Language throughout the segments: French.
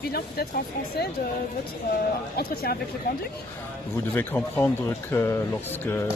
Peut-être en français votre euh, entretien avec le Grand-Duc Vous devez comprendre que lorsque euh,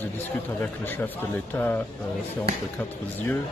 je discute avec le chef de l'État, euh, c'est entre quatre yeux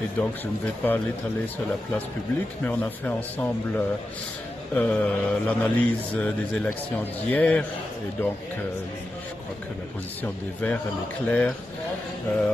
et donc je ne vais pas l'étaler sur la place publique, mais on a fait ensemble l'analyse des élections d'hier et donc je crois que la position des Verts elle est claire.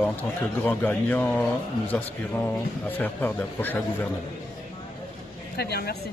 en tant que grand gagnant, nous aspirons à faire part d'un prochain gouvernement. Très bien, merci.